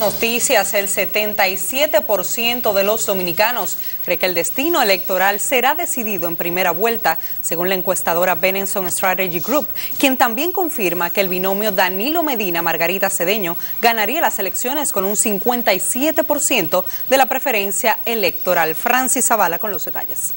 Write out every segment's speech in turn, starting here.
Noticias, el 77% de los dominicanos cree que el destino electoral será decidido en primera vuelta, según la encuestadora Benenson Strategy Group, quien también confirma que el binomio Danilo Medina-Margarita Cedeño ganaría las elecciones con un 57% de la preferencia electoral. Francis Zavala con los detalles.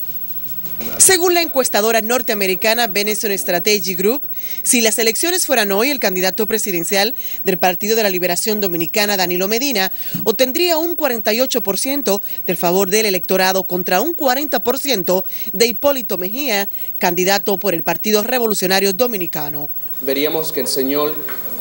Según la encuestadora norteamericana Benetton Strategy Group, si las elecciones fueran hoy, el candidato presidencial del Partido de la Liberación Dominicana, Danilo Medina, obtendría un 48% del favor del electorado contra un 40% de Hipólito Mejía, candidato por el Partido Revolucionario Dominicano. Veríamos que el señor,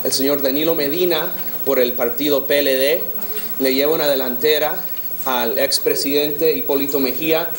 el señor Danilo Medina, por el partido PLD, le lleva una delantera al expresidente Hipólito Mejía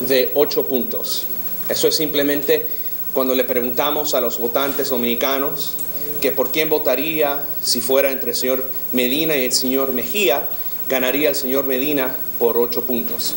de ocho puntos. Eso es simplemente cuando le preguntamos a los votantes dominicanos que por quién votaría si fuera entre el señor Medina y el señor Mejía, ganaría el señor Medina por ocho puntos.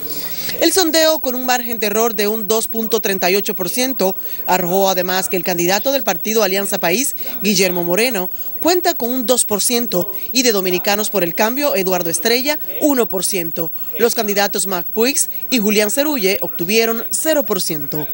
El sondeo, con un margen de error de un 2.38%, arrojó además que el candidato del partido Alianza País, Guillermo Moreno, cuenta con un 2% y de Dominicanos por el Cambio, Eduardo Estrella, 1%. Los candidatos Mac Puig y Julián Cerulle obtuvieron 0%.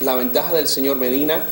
La ventaja del señor Medina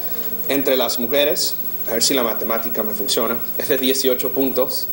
entre las mujeres, a ver si la matemática me funciona, es de 18 puntos.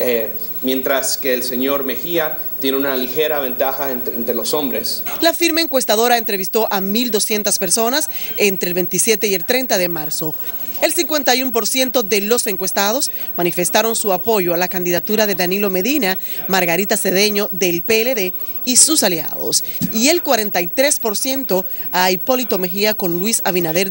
Eh, mientras que el señor Mejía tiene una ligera ventaja entre, los hombres. La firma encuestadora entrevistó a 1.200 personas entre el 27 y el 30 de marzo. El 51% de los encuestados manifestaron su apoyo a la candidatura de Danilo Medina, Margarita Cedeño del PLD y sus aliados, y el 43% a Hipólito Mejía con Luis Abinader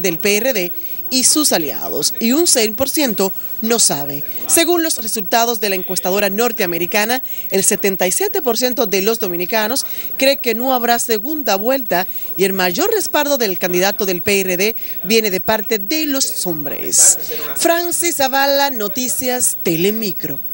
del PRD y sus aliados, y un 6% no sabe. Según los resultados de la encuestadora norteamericana, el 77% de los dominicanos cree que no habrá segunda vuelta y el mayor respaldo del candidato del PRD viene de parte de los hombres. Francis Zavala, Noticias Telemicro.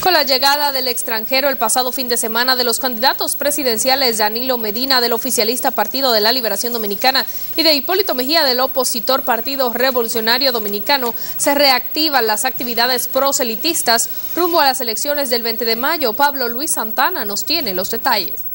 Con la llegada del extranjero el pasado fin de semana de los candidatos presidenciales Danilo Medina del oficialista Partido de la Liberación Dominicana y de Hipólito Mejía del opositor Partido Revolucionario Dominicano, se reactivan las actividades proselitistas rumbo a las elecciones del 20 de mayo. Pablo Luis Santana nos tiene los detalles.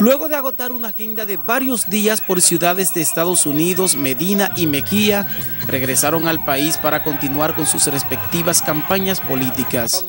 Luego de agotar una agenda de varios días por ciudades de Estados Unidos, Medina y Mejía, regresaron al país para continuar con sus respectivas campañas políticas.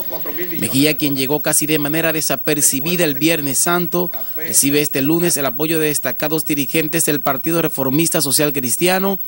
Mejía, quien llegó casi de manera desapercibida el Viernes Santo, recibe este lunes el apoyo de destacados dirigentes del Partido Reformista Social Cristiano,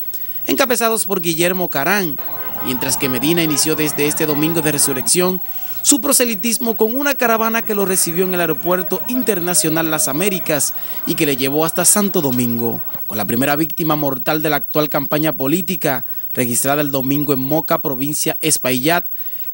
encabezados por Guillermo Carán, mientras que Medina inició desde este domingo de resurrección su proselitismo con una caravana que lo recibió en el Aeropuerto Internacional Las Américas y que le llevó hasta Santo Domingo. Con la primera víctima mortal de la actual campaña política, registrada el domingo en Moca, provincia Espaillat,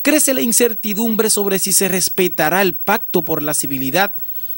crece la incertidumbre sobre si se respetará el pacto por la civilidad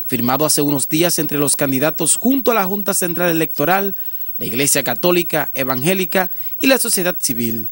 firmado hace unos días entre los candidatos junto a la Junta Central Electoral, la Iglesia Católica, Evangélica y la sociedad civil.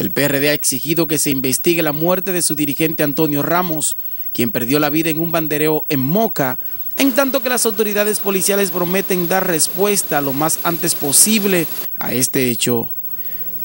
El PRD ha exigido que se investigue la muerte de su dirigente Antonio Ramos, quien perdió la vida en un bandereo en Moca, en tanto que las autoridades policiales prometen dar respuesta lo más antes posible a este hecho.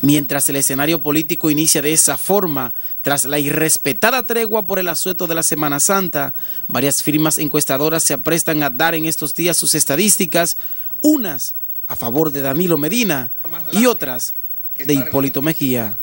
Mientras el escenario político inicia de esa forma, tras la irrespetada tregua por el asueto de la Semana Santa, varias firmas encuestadoras se aprestan a dar en estos días sus estadísticas, unas a favor de Danilo Medina y otras de Hipólito Mejía.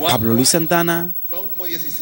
Pablo Luis Santana,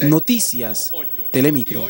Noticias, Telemicro.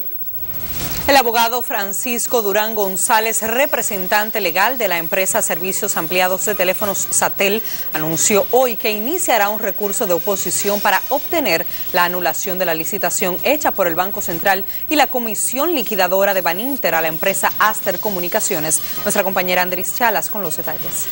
El abogado Francisco Durán González, representante legal de la empresa Servicios Ampliados de Teléfonos Satel, anunció hoy que iniciará un recurso de oposición para obtener la anulación de la licitación hecha por el Banco Central y la Comisión Liquidadora de Baninter a la empresa Aster Comunicaciones. Nuestra compañera Andrés Chalas con los detalles.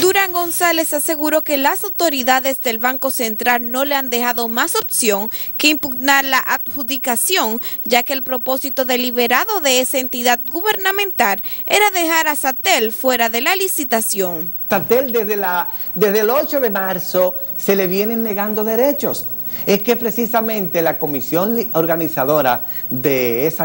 Durán González aseguró que las autoridades del Banco Central no le han dejado más opción que impugnar la adjudicación, ya que el propósito deliberado de esa entidad gubernamental era dejar a Satel fuera de la licitación. Satel desde, el 8 de marzo se le vienen negando derechos. Es que precisamente la comisión organizadora de esa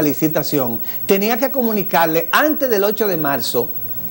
licitación tenía que comunicarle antes del 8 de marzo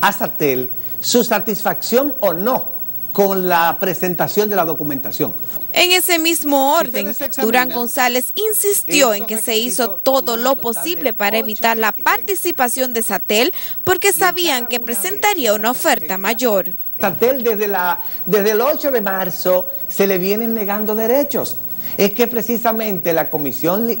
a Satel su satisfacción o no con la presentación de la documentación. En ese mismo orden, Durán González insistió en que se hizo todo lo posible para evitar la participación de Satel porque sabían que presentaría una oferta mayor. Satel desde, la, desde el 8 de marzo se le vienen negando derechos. Es que precisamente la comisión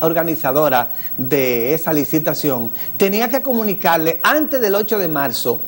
organizadora de esa licitación tenía que comunicarle antes del 8 de marzo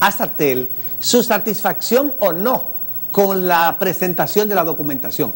a Satel su satisfacción o no con la presentación de la documentación.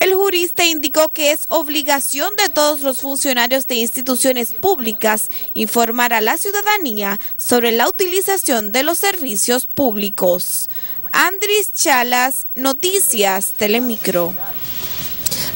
El jurista indicó que es obligación de todos los funcionarios de instituciones públicas informar a la ciudadanía sobre la utilización de los servicios públicos. Andris Chalas, Noticias, Telemicro.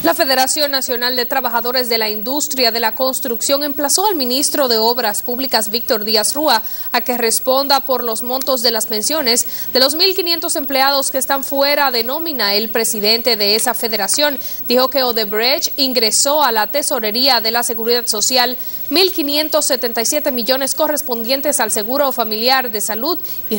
La Federación Nacional de Trabajadores de la Industria de la Construcción emplazó al ministro de Obras Públicas, Víctor Díaz Rúa, a que responda por los montos de las pensiones de los 1.500 empleados que están fuera de nómina. El presidente de esa federación dijo que Odebrecht ingresó a la tesorería de la Seguridad Social 1.577 millones correspondientes al seguro familiar de salud y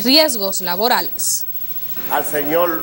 riesgos laborales. Al señor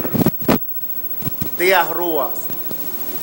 Díaz Rúa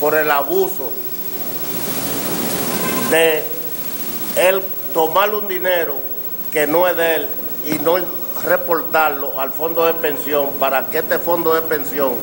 por el abuso de él tomar un dinero que no es de él y no reportarlo al fondo de pensión para que este fondo de pensión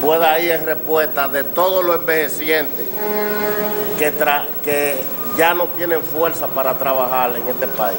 pueda ir en respuesta de todos los envejecientes que, que ya no tienen fuerza para trabajar en este país.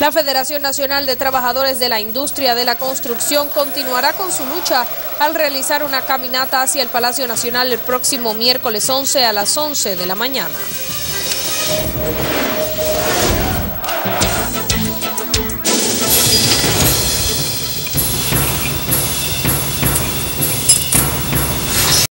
La Federación Nacional de Trabajadores de la Industria de la Construcción continuará con su lucha al realizar una caminata hacia el Palacio Nacional el próximo miércoles 11 a las 11 de la mañana.